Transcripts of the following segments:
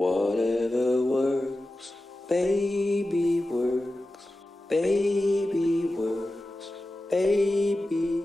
Whatever works, baby works, baby works, baby.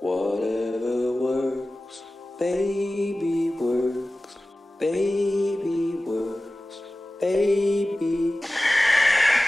Whatever works, baby works, baby works, baby.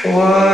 What?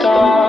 Stop.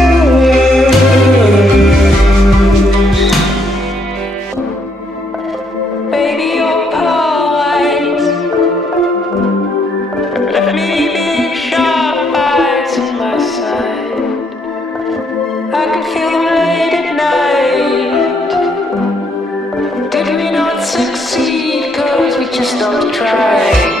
just don't try.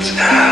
friends.